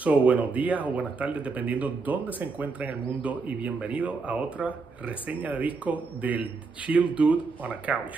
So, buenos días o buenas tardes, dependiendo dónde se encuentra en el mundo, y bienvenido a otra reseña de disco del Chill Dude on a Couch.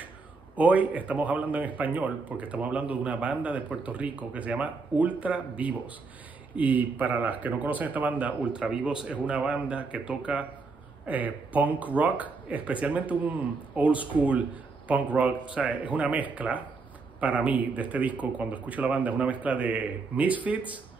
Hoy estamos hablando en español porque estamos hablando de una banda de Puerto Rico que se llama Ultra Vivos. Y para las que no conocen esta banda, Ultra Vivos es una banda que toca eh, punk rock, especialmente un old school punk rock, o sea, es una mezcla para mí de este disco cuando escucho la banda, es una mezcla de Misfits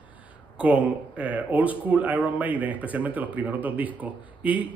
con eh, old school Iron Maiden, especialmente los primeros dos discos, y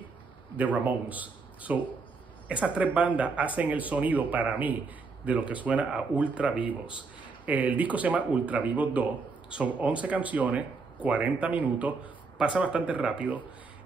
The Ramones. So, esas tres bandas hacen el sonido para mí de lo que suena a Ultra Vivos. El disco se llama Ultra Vivos 2, son 11 canciones, 40 minutos, pasa bastante rápido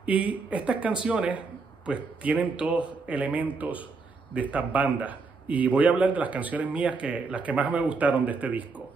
y estas canciones pues tienen todos elementos de estas bandas y voy a hablar de las canciones mías que las que más me gustaron de este disco.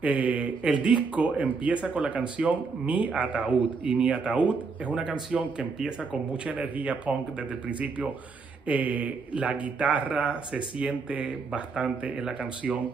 Eh, el disco empieza con la canción Mi Ataúd y Mi Ataúd es una canción que empieza con mucha energía punk desde el principio. Eh, la guitarra se siente bastante en la canción.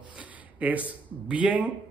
Es bien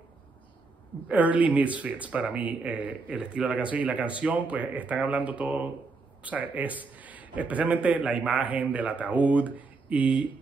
early Misfits para mí eh, el estilo de la canción y la canción pues están hablando todo, o sea, es especialmente la imagen del ataúd y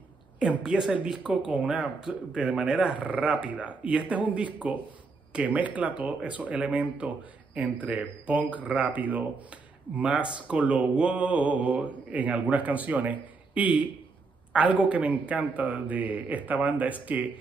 empieza el disco con una, de manera rápida. Y este es un disco que mezcla todos esos elementos entre punk rápido, más con lo wow en algunas canciones. Y algo que me encanta de esta banda es que,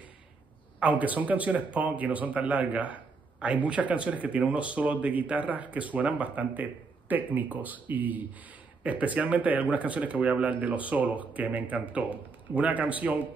aunque son canciones punk y no son tan largas, hay muchas canciones que tienen unos solos de guitarra que suenan bastante técnicos y especialmente hay algunas canciones que voy a hablar de los solos que me encantó. Una canción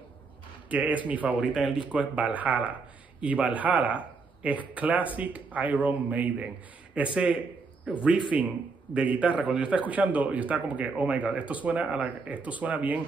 que es mi favorita en el disco es Valhalla. Y Valhalla es classic Iron Maiden. Ese riffing de guitarra, cuando yo estaba escuchando, yo estaba como que, oh my god, esto suena, esto suena bien.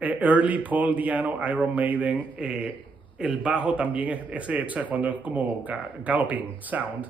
Eh, early Paul Diano, Iron Maiden. Eh, el bajo también es ese, o sea, cuando es como galloping sound.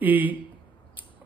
Y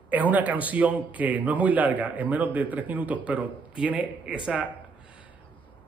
es una canción que no es muy larga, es menos de tres minutos, pero tiene esa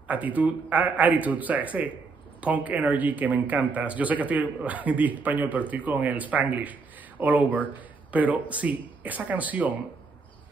actitud, attitude, o sea, ese punk energy que me encanta. Yo sé que estoy en español, pero estoy con el spanglish all over. Pero sí, esa canción,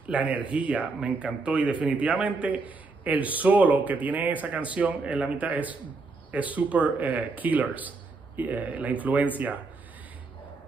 la energía me encantó y definitivamente el solo que tiene esa canción en la mitad es, super eh, killers, eh, la influencia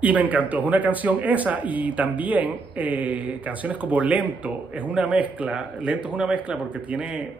y me encantó, es una canción esa y también eh, canciones como Lento, es una mezcla, Lento es una mezcla porque tiene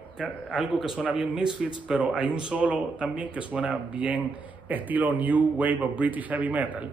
algo que suena bien Misfits, pero hay un solo también que suena bien estilo New Wave of British Heavy Metal.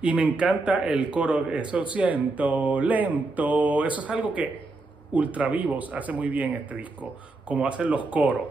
Y me encanta el coro, eso siento, lento, eso es algo que Ultra Vivos hace muy bien este disco, como hacen los coros.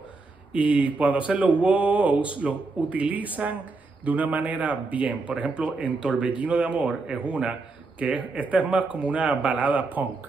Y cuando hacen los wows, los utilizan de una manera bien. Por ejemplo, en Torbellino de Amor es una que es, esta es más como una balada punk.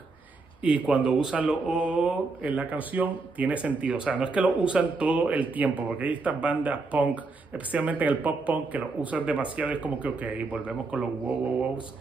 Y cuando usan lo O en la canción tiene sentido. O sea, no es que lo usan todo el tiempo, porque hay estas bandas punk, especialmente en el pop punk, que lo usan demasiado. Es como que, ok, volvemos con los wow, wow, wows.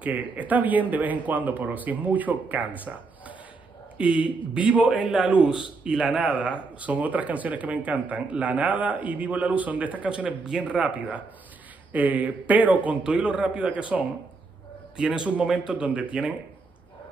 Que está bien de vez en cuando, pero si es mucho, cansa. Y Vivo en la Luz y La Nada son otras canciones que me encantan. La Nada y Vivo en la Luz son de estas canciones bien rápidas, eh, pero con todo y lo rápida que son, tienen sus momentos donde tienen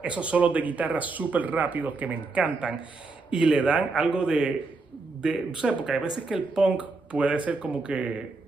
esos solos de guitarra súper rápidos que me encantan y le dan algo de, no sé, porque hay veces que el punk puede ser como que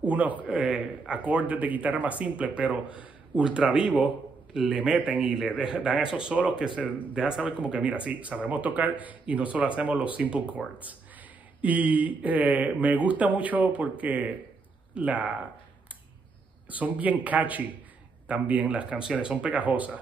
unos eh, acordes de guitarra más simples, pero ultra vivo le meten y le dan esos solos que se deja saber como que, mira, sí, sabemos tocar y no solo hacemos los simple chords. Y eh, me gusta mucho porque la, son bien catchy también las canciones, son pegajosas.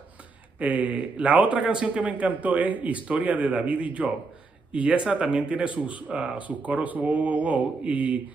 Eh, la otra canción que me encantó es Historia de David y Job. Y esa también tiene sus, ah, sus coros wow, wow, wow. Y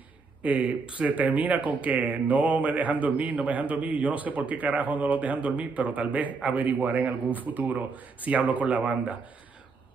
eh, se termina con que no me dejan dormir, no me dejan dormir, yo no sé por qué carajo no los dejan dormir, pero tal vez averiguaré en algún futuro si hablo con la banda.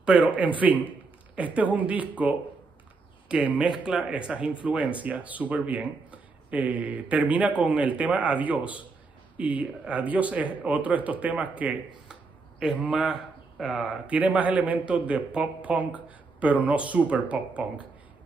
Pero en fin, este es un disco que mezcla esas influencias súper bien. Eh, termina con el tema Adiós, y Adiós es otro de estos temas que es más, ah, tiene más elementos de pop punk, pero no super pop punk.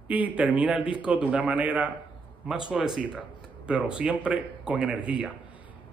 Y termina el disco de una manera más suavecita, pero siempre con energía.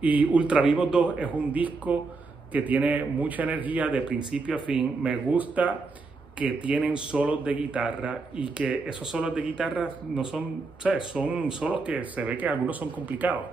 Y Ultra Vivo 2 es un disco que tiene mucha energía de principio a fin. Me gusta que tienen solos de guitarra y que esos solos de guitarra no son, son solos que se ve que algunos son complicados.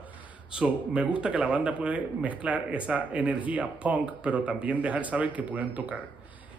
So, me gusta que la banda puede mezclar esa energía punk, pero también dejar saber que pueden tocar.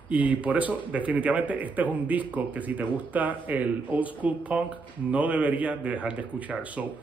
Y por eso, definitivamente, este es un disco que si te gusta el old school punk, no deberías dejar de escuchar. So,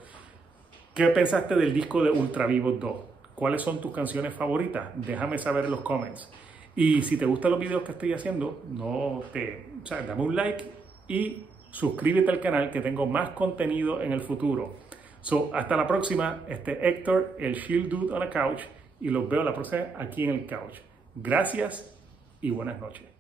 ¿Qué pensaste del disco de Ultra Vivo 2? ¿Cuáles son tus canciones favoritas? Déjame saber en los comments. Y si te gustan los videos que estoy haciendo, no te, o sea, dame un like y suscríbete al canal que tengo más contenido en el futuro. So, hasta la próxima. Este Héctor, el Shield Dude on a Couch, y los veo la próxima aquí en el couch. Gracias y buenas noches.